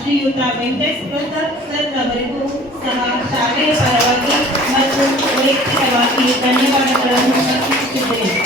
ಶ್ರೀಯುತ ವೆಂಕಟೇಶ್ ಪ್ರಸಾದ್ ಸರ್ ಅವರಿಗೂ ಸಹ ಶಾಲೆಯ ಪರವಾಗಿ ಮತ್ತು ವೈಯಕ್ತಿಕವಾಗಿ ಧನ್ಯವಾದಗಳನ್ನು ಅರ್ಪಿಸುತ್ತಿದ್ದೇನೆ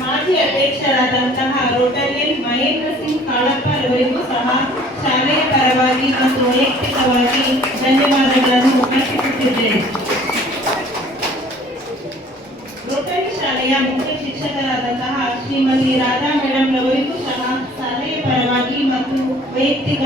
ಮಾಜಿ ಅಧ್ಯಕ್ಷರಾದಂತಹ ರೋಟರಿಯನ್ ಮಹೇಂದ್ರ ಸಿಂಗ್ ಕಾಳಪ್ಪ ಅವರಿಗೂ ಸಹ ಶಾಲೆಯ ಪರವಾಗಿ ಮತ್ತು ವೈಯಕ್ತಿಕವಾಗಿ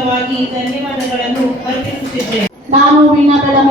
ವೈಯಕ್ತಿಕವಾಗಿ ಧನ್ಯವಾದಗಳನ್ನು ಅರ್ಪಿಸುತ್ತಿದ್ದೇನೆ. ನಾನು ವೀಣಾ ಮೇಡಮ್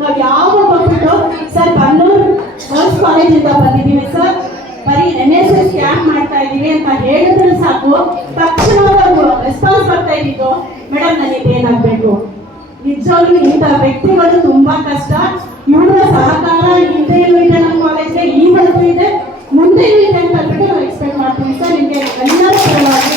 ನಾವು ಯಾವ ಬಂದ್ಬಿಟ್ಟು ಸರ್ ಬನ್ನೂರ್ ಗರ್ಲ್ಸ್ ಕಾಲೇಜಿಂದ ಬಂದಿದ್ದೀವಿ, ಸರ್. ಬರೀ ಎನ್ ಎಸ್ ಎಸ್ ಕ್ಯಾಂಪ್ ಮಾಡ್ತಾ ಇದ್ದೀವಿ ಅಂತ ಹೇಳಿದ್ರೆ ಸಾಕು. ತಕ್ಷಣ ರೆಸ್ಪಾನ್ಸ್ ಬರ್ತಾ ಇದ್ದಿದ್ದು ಮೇಡಮ್ ನನಗೆ ಏನಾಗಬೇಕು ನಿಜವಾಗ್ಲೂ ಇಂಥ ವ್ಯಕ್ತಿಗಳು ತುಂಬಾ ಕಷ್ಟ. ಇವರ ಸಹಕಾರ ಹಿಂದೆಯೂ ಇದೆ ನಮ್ಮ ಕಾಲೇಜ್ಗೆ ಈಗಲೂ ಇದೆ. ಮುಂದೆಯೂ ಇದೆ ಅಂತ ಅಂದ್ಬಿಟ್ಟು ನಾವು ಎಕ್ಸ್ಪೆಕ್ಟ್ ಮಾಡ್ತೀವಿ, ಸರ್, ನಿಮಗೆ ಎಲ್ಲರ ಪರವಾಗಿ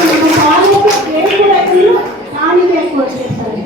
ನಮ್ಮ ಕಾಲೇಜು ಹೇಳ್ಕೊಡೋಕ್ಕೂ ನಾನಿಗೆ ಕೊಟ್ಟಿರ್ತಾರೆ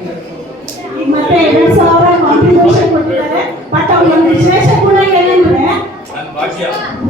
ಈಗ ಮತ್ತೆ ಎರಡ್ ಸಾವಿರ ಕಾಂಟ್ರಿಬ್ಯೂಷನ್ ಕೊಟ್ಟಿದ್ದಾರೆ ಬಟ್ ಅವ್ರ ಒಂದು ವಿಶೇಷ ಗುಣ ಏನಂದ್ರೆ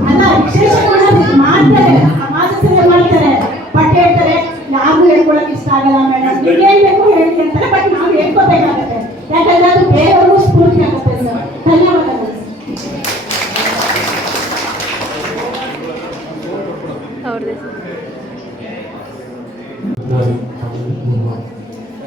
ಅಲ್ಲ ವಿಶೇಷ ಗುಣ ಮಾಡ್ತಾರೆ ಸಮಾಜ ಸೇವೆ ಮಾಡ್ತಾರೆ. ಬಟ್ ಹೇಳ್ತಾರೆ ಯಾರಿಗೂ ಹೇಳ್ಕೊಳಕ್ ಇಷ್ಟ ಆಗಲ್ಲ ಮೇಡಮ್ ನೀವು ಹೇಳ್ಬೇಕು ಬೇಕು ಹೇಳಿ ಅಂತಾರೆ ಬಟ್ ನಾವು ಹೇಳ್ಕೋಬೇಕಾಗತ್ತೆ. ಯಾಕಂದ್ರೆ ಅದು ಬೇರೆಯವರು ಸ್ಫೂರ್ತಿ ಆಗುತ್ತೆ ಸರ್ ಧನ್ಯವಾದಗಳು.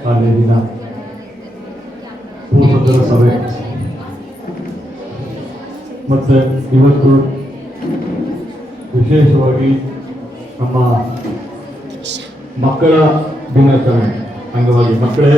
ಕಾಲೇಜಿನ ಪೂರ್ವದರ ಸಭೆ. ಮತ್ತೆ ಇವತ್ತು ವಿಶೇಷವಾಗಿ ನಮ್ಮ ಮಕ್ಕಳ ದಿನಾಚರಣೆ ಅಂಗವಾಗಿ. ಮಕ್ಕಳೇ,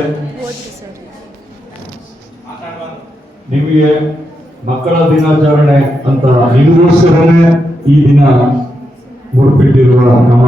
ನಿಮಗೆ ಮಕ್ಕಳ ದಿನಾಚರಣೆ ಅಂತ ನಿಮಗೋಸ್ಕರನೇ ಈ ದಿನ ಮುಡಿಪಿಟ್ಟಿರುವ ನಮ್ಮ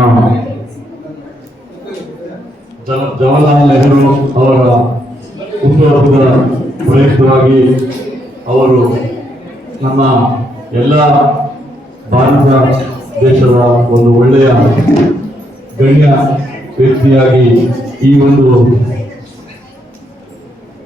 ಜವ- ಜವಾಹರ್ಲಾಲ್ ನೆಹರು ಅವರ ಹುಟ್ಟುಹಬ್ಬದ ಪ್ರಯುಕ್ತವಾಗಿ ಅವರು ನಮ್ಮ ಎಲ್ಲ ಭಾರತ ದೇಶದ ಒಂದು ಒಳ್ಳೆಯ ಗಣ್ಯ ವ್ಯಕ್ತಿಯಾಗಿ ಈ ಒಂದು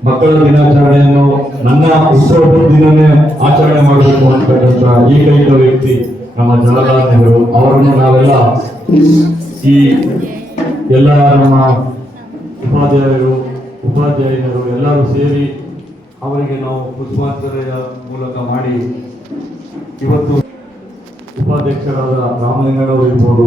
ಮಕ್ಕಳ ದಿನಾಚರಣೆಯನ್ನು ನನ್ನ ಉತ್ಸವದ ದಿನವೇ ಆಚರಣೆ ಮಾಡಬೇಕು ಅಂತಕ್ಕಂಥ ಏಕೈಕ ವ್ಯಕ್ತಿ ನಮ್ಮ ನೆಹರು. ಅವರನ್ನು ನಾವೆಲ್ಲ ಈ ಎಲ್ಲ ನಮ್ಮ ಉಪಾಧ್ಯಾಯರು ಉಪಾಧ್ಯಾಯರು ಎಲ್ಲರೂ ಸೇರಿ ಅವರಿಗೆ ನಾವು ಪುಷ್ಪಾಂಜಲಿಯ ಮೂಲಕ ಮಾಡಿ ಇವತ್ತು ಉಪಾಧ್ಯಕ್ಷರಾದ ರಾಮಲಿಂಗನವರು ಇರ್ಬೋದು,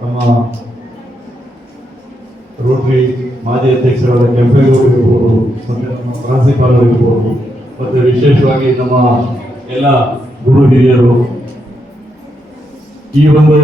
ನಮ್ಮ ರೋಟರಿ ಮಾಜಿ ಅಧ್ಯಕ್ಷರಾದ ಕೆಂಪೇಗೌಡರು ಇರ್ಬೋದು, ಮತ್ತೆ ನಮ್ಮ ಪ್ರಾಂಶುಪಾಲರು ಇರ್ಬೋದು, ಮತ್ತೆ ವಿಶೇಷವಾಗಿ ನಮ್ಮ ಎಲ್ಲ ಗುರು ಹಿರಿಯರು. ಈ ಒಂದು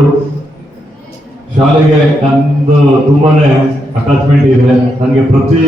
ಶಾಲೆಗೆ ನಂದು ತುಂಬಾನೇ ಅಟ್ಯಾಚ್ಮೆಂಟ್ ಇದೆ. ನನಗೆ ಪ್ರತಿ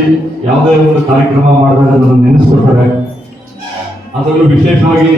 ಯಾವುದೇ ಒಂದು ಕಾರ್ಯಕ್ರಮ ಮಾಡಿದಾಗ ನನ್ನ ನೆನೆಸ್ಕೊಳ್ತಾರೆ ಅದರಲ್ಲೂ ವಿಶೇಷವಾಗಿ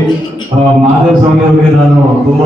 ಮಹಾದೇವ ಸ್ವಾಮಿ ಅವರಿಗೆ ನಾನು ತುಂಬ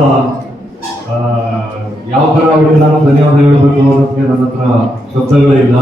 ಯಾವ ಥರ ಅವರಿಗೆ ನಾನು ಧನ್ಯವಾದ ಹೇಳಬೇಕು ಅನ್ನೋದಕ್ಕೆ ನನ್ನ ಹತ್ರ ಶಬ್ದಗಳೇ ಇಲ್ಲ.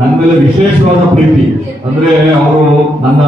ನನ್ನ ಮೇಲೆ ವಿಶೇಷವಾದ ಪ್ರೀತಿ. ಅಂದರೆ ಅವರು ನನ್ನ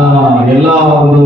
ಎಲ್ಲ ಒಂದು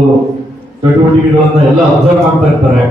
ಚಟುವಟಿಕೆಗಳನ್ನ ಎಲ್ಲ ಅಬ್ಸರ್ವ್ ಮಾಡ್ತಾ ಇರ್ತಾರೆ.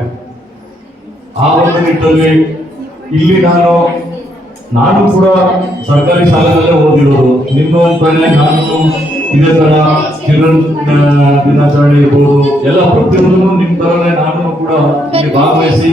ಆ ಒಂದು ನಿಟ್ಟಲ್ಲಿ ಇಲ್ಲಿ ನಾನು ನಾನು ಕೂಡ ಸರ್ಕಾರಿ ಶಾಲೆಗಳಲ್ಲೇ ಓದಿರೋದು. ನಿಮ್ಮ ಅಂತಾನೆ ನಾನು ಇದೇ ತರ ದಿನಾಚರಣೆ ಇರ್ಬೋದು. ಎಲ್ಲ ಪ್ರತಿಯೊಂದನ್ನು ನಿಮ್ಮ ತರನೇ ನಾನು ಕೂಡ ಇಲ್ಲಿ ಭಾಗವಹಿಸಿ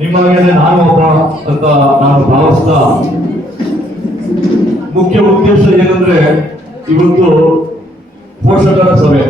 ನಿಮ್ಮ ಹಾಗೇನೆ ನಾನು ಒಬ್ಬ ಅಂತ ನಾನು ಭಾವಿಸ್ತಾ ಮುಖ್ಯ ಉದ್ದೇಶ ಏನಂದ್ರೆ ಇವತ್ತು ಪೋಷಕರ ಸಭೆ.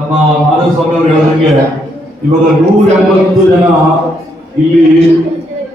ನಮ್ಮ ಮಾಧವಸ್ವಾಮಿ ಅವರು ಹೇಳಿದಂಗೆ ಇವಾಗ ನೂರ ಎಂಬತ್ತು ಜನ ಇಲ್ಲಿ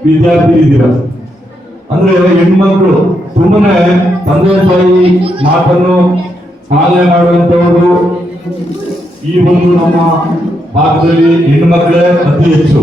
ವಿದ್ಯಾರ್ಥಿ ಇದ್ದೀರ ಅಂದ್ರೆ ಹೆಣ್ಮಕ್ಳು ತುಂಬಾನೇ ತಂದೆ ತಾಯಿ ಮಾತನ್ನು ಪಾಲನೆ ಮಾಡುವಂತವರು ಈ ಒಂದು ನಮ್ಮ ಭಾಗದಲ್ಲಿ ಹೆಣ್ಮಕ್ಳೇ ಅತಿ ಹೆಚ್ಚು.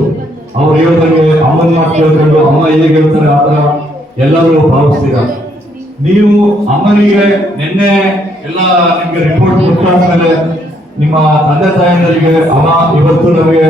ಅವ್ರು ಹೇಳ್ದಂಗೆ ಅಮ್ಮನ ಮಾತು ಕೇಳ್ಕೊಂಡು ಅಮ್ಮ ಹೇಗೆ ಹೇಳ್ತಾರೆ ಆ ತರ ಎಲ್ಲರೂ ಭಾವಿಸ್ತೀರ. ನೀವು ಅಮ್ಮನಿಗೆ ನಿನ್ನೆ ಎಲ್ಲ ನಿಮ್ಗೆ ರಿಪೋರ್ಟ್ ಕೊಟ್ಟಾದ್ಮೇಲೆ ನಿಮ್ಮ ತಂದೆ ತಾಯಿಗಳಿಗೆ ಅಮ್ಮ ಇವತ್ತು ನಮಗೆ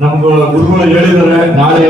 ನಮ್ಗ ಗುರುಗಳು ಹೇಳಿದರೆ ನಾಳೆ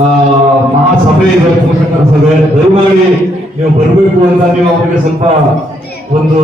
ಮಹಾಸಭೆ ಇದೆ ಪೋಷಕರ ಸಭೆ. ದಯವಾಗಿ ನೀವು ಬರಬೇಕು ಅಂತ ನೀವು ಅವರಿಗೆ ಸ್ವಲ್ಪ ಒಂದು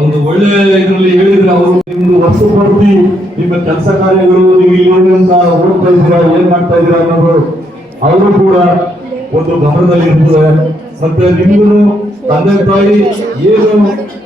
ಒಂದು ಒಳ್ಳೆ ಇದರಲ್ಲಿ ಹೇಳಿದ್ರೆ ಅವರು ನಿಮ್ದು ವರ್ಷ ಪೂರ್ತಿ ನಿಮ್ಮ ಕೆಲಸ ಕಾರ್ಯಗಳು ನೀವು ಇಲ್ಲಿ ಅಂತ ಓದ್ತಾ ಇದ್ದೀರಾ, ಏನ್ ಮಾಡ್ತಾ ಇದ್ದೀರಾ ಅನ್ನೋದು ಅವರು ಕೂಡ ಒಂದು ಗಮನದಲ್ಲಿ ಇರ್ತದೆ. ಮತ್ತೆ ನಿಮ್ಗೂ ತಂದೆ ತಾಯಿ ಏನು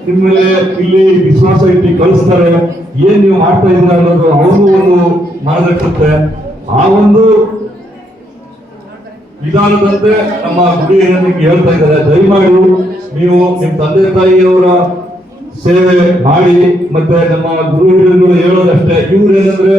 ನಿಮ್ಮ ಮೇಲೆ ಇಲ್ಲಿ ವಿಶ್ವಾಸ ಇಟ್ಟು ಕಳಿಸ್ತಾರೆ ಏನ್ ನೀವು ಮಾಡ್ತಾ ಇದ್ದೀರಾ ಅನ್ನೋದು ಅವ್ರಿಗೂ ಒಂದು ಮಾರ್ಗ ಆ ಒಂದು ವಿಧಾನದಂತೆ ನಮ್ಮ ಏನಕ್ಕೆ ಹೇಳ್ತಾ ಇದ್ದಾರೆ. ದಯಮಾಡಿ ನೀವು ನಿಮ್ಮ ತಂದೆ ತಾಯಿಯವರ ಸೇವೆ ಮಾಡಿ ಮತ್ತೆ ನಮ್ಮ ಗುರು ಹೇಳೋದಷ್ಟೇ. ಇವ್ರು ಏನಂದ್ರೆ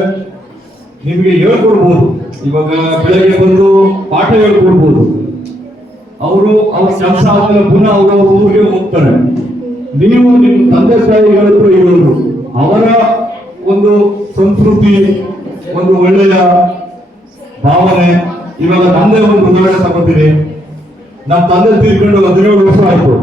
ನಿಮಗೆ ಹೇಳ್ಕೊಡ್ಬೋದು. ಇವಾಗ ಬೆಳಗ್ಗೆ ಬಂದು ಪಾಠ ಹೇಳ್ಕೊಡ್ಬೋದು. ಅವರು ಅವ್ರ ಕೆಲಸ ಆದ್ಮೇಲೆ ಪುನಃ ಅವರ ಊರಿಗೆ ಹೋಗ್ತಾರೆ. ನೀವು ನಿಮ್ಮ ತಂದೆ ತಾಯಿ ಹೇಳಿದ್ರು ಇರೋರು. ಅವರ ಒಂದು ಸಂಸ್ಕೃತಿ, ಒಂದು ಒಳ್ಳೆಯ ಭಾವನೆ ಇವಾಗ ತಂದೆ ಒಂದು ಉದಾಹರಣೆ ತಗೋತೀನಿ ನಮ್ಮ ತಂದೆ ತೀರ್ಕೊಂಡು ಹದಿನೇಳು ವರ್ಷ ಆಯ್ತು.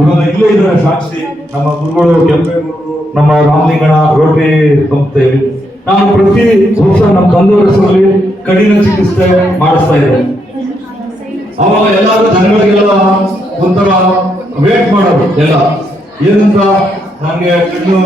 ಇವಾಗ ಇಲ್ಲೇ ಇದ್ದಾರೆ ಸಾಕ್ಷಿ. ನಮ್ಮ ಗುರುಗಳು ಕೆಂಪೇಗೌಡರು ನಮ್ಮ ರಾಮಲಿಂಗಣ ರೋಟರಿ ಸಂಸ್ಥೆ ನಾನು ಪ್ರತಿ ವರ್ಷ ನಮ್ಮ ತಂದೆ ವರ್ಷದಲ್ಲಿ ಕಠಿಣ ಚಿಕಿತ್ಸೆ ಮಾಡಿಸ್ತಾ ಇದ್ದೆ. ಅವಾಗ ಎಲ್ಲರೂ ಜನಗಳಿಗೆಲ್ಲ ಒಂಥರ ವೇಟ್ ಮಾಡೋದು ಎಲ್ಲ. ಏನಂತ? ನನಗೆ ಕಣ್ಣು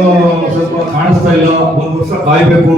ಸ್ವಲ್ಪ ಕಾಣಿಸ್ತಾ ಇಲ್ಲ. ಒಂದು ವರ್ಷ ಕಾಯ್ಬೇಕು.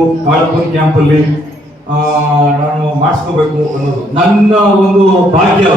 ಕ್ಯಾಂಪ್ ಆ, ನಾನು ಮಾಡಿಸ್ಕೋಬೇಕು ಅನ್ನೋದು. ನನ್ನ ಒಂದು ಭಾಗ್ಯ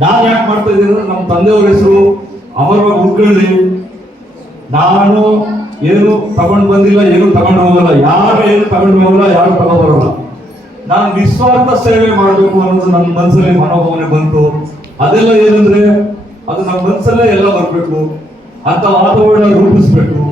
ನಾನು ಯಾಕೆ ಮಾಡ್ತಾ ಇದ್ದೀನಿ ಅಂದ್ರೆ ನಮ್ಮ ತಂದೆಯವ್ರ ಹೆಸರು ಅವರ ಉಳ್ಕೊಳ್ಳಿ ನಾನು ಏನು ತಗೊಂಡು ಬಂದಿಲ್ಲ, ಏನು ತಗೊಂಡು ಹೋಗಲ್ಲ. ಯಾರು ಏನು ತಗೊಂಡು ಹೋಗಲ್ಲ, ಯಾರು ತಗೊಂಡ್ ಬರೋಲ್ಲ. ನಾನು ನಿಸ್ವಾರ್ಥ ಸೇವೆ ಮಾಡಬೇಕು ಅನ್ನೋದು ನನ್ನ ಮನಸ್ಸಲ್ಲಿ ಮನೋಭಾವನೆ ಬಂತು. ಅದೆಲ್ಲ ಏನಂದ್ರೆ, ಅದು ನಮ್ಮ ಮನಸ್ಸಲ್ಲೇ ಎಲ್ಲ ಬರಬೇಕು. ಅಂತ ವಾತಾವರಣ ರೂಪಿಸ್ಬೇಕು.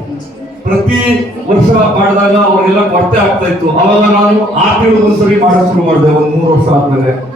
ಪ್ರತಿ ವರ್ಷ ಮಾಡಿದಾಗ ಅವ್ರಿಗೆಲ್ಲ ಕೊರತೆ ಆಗ್ತಾ ಇತ್ತು. ಅವಾಗ ನಾನು ಆರು ತಿಂಗಳು ಒಂದ್ಸರಿ ಮಾಡಕ್ ಶುರು ಮಾಡಿದೆ, ಒಂದ್ ಮೂರು ವರ್ಷ ಆದ್ಮೇಲೆ.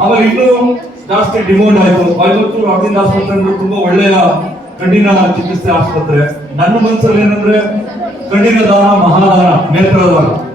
ಆಮೇಲೆ ಇನ್ನೂ ಜಾಸ್ತಿ ಡಿಮಾಂಡ್ ಆಯ್ತು. ಕೊಯಮತ್ತೂರು ಅರವಿಂದ ಆಸ್ಪತ್ರೆ ಅಂದ್ರೆ ತುಂಬಾ ಒಳ್ಳೆಯ ಕಣ್ಣಿನ ಚಿಕಿತ್ಸೆ ಆಸ್ಪತ್ರೆ. ನನ್ನ ಮನಸ್ಸಲ್ಲಿ ಏನಂದ್ರೆ, ಕಣ್ಣಿನ ದಾನ, ಮಹಾದಾನ ನೇತ್ರದಾನ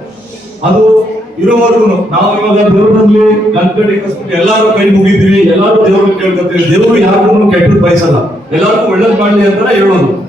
ಅದು ಇರೋವರೆಗೂ ನಾವು ಇವಾಗ ದೇವರಲ್ಲಿ ಕಸ್ಬಿಟ್ಟು ಎಲ್ಲಾರು ಕೈ ಮುಗಿದ್ವಿ. ಎಲ್ಲಾರು ದೇವ್ರನ್ನ ಕೇಳ್ಕೊತೀವಿ. ದೇವರು ಯಾರಿಗೂ ಕೆಟ್ಟದ್ ಬಯಸಲ್ಲ. ಎಲ್ಲರಿಗೂ ಒಳ್ಳೇದ್ ಮಾಡ್ಲಿ ಅಂತ ಹೇಳೋದು.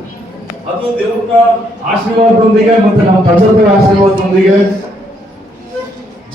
ಅದು ದೇವರ ಆಶೀರ್ವಾದದೊಂದಿಗೆ ಮತ್ತೆ ನಮ್ಮ ತಂದೆ ಆಶೀರ್ವಾದದೊಂದಿಗೆ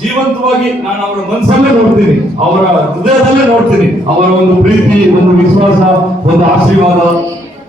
ಜೀವಂತವಾಗಿ ನಾನು ಅವರ ಮನಸ್ಸಲ್ಲೇ ನೋಡ್ತೀನಿ ಅವರ ಹೃದಯದಲ್ಲೇ ನೋಡ್ತೀನಿ ಅವರ ಒಂದು ಪ್ರೀತಿ ಒಂದು ವಿಶ್ವಾಸ ಒಂದು ಆಶೀರ್ವಾದ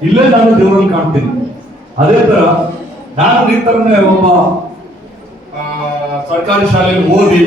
ಇಲ್ಲೇ ನಾನು ದೇವರಲ್ಲಿ ಕಾಣ್ತೀನಿ. ಅದೇ ತರ ನಾನು ನಿಂತರನೇ ಒಬ್ಬ ಆ, ಸರ್ಕಾರಿ ಶಾಲೆಯಲ್ಲಿ ಓದಿ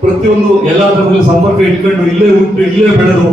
ಪ್ರತಿಯೊಂದು ಎಲ್ಲ ತರದಲ್ಲಿ ಸಂಪರ್ಕ ಇಟ್ಕೊಂಡು ಇಲ್ಲೇ ಹುಟ್ಟು ಇಲ್ಲೇ ಬೆಳೆದು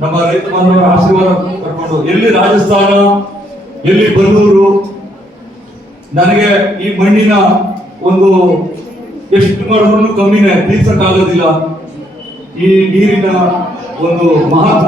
ನಮ್ಮ ರೈತ ಬಾಂಧವರ ಆಶೀರ್ವಾದ ಕರ್ಕೊಂಡು ಎಲ್ಲಿ ರಾಜಸ್ಥಾನ ಎಲ್ಲಿ ಬಂದವರು ನನಗೆ ಈ ಮಣ್ಣಿನ ಒಂದು ಎಷ್ಟು ಮಾಡಿದ್ರು ಕಮ್ಮಿನೇ ತೀರ್ಸಕ್ಕಾಗೋದಿಲ್ಲ ಈ ನೀರಿನ ಒಂದು ಮಹತ್ವ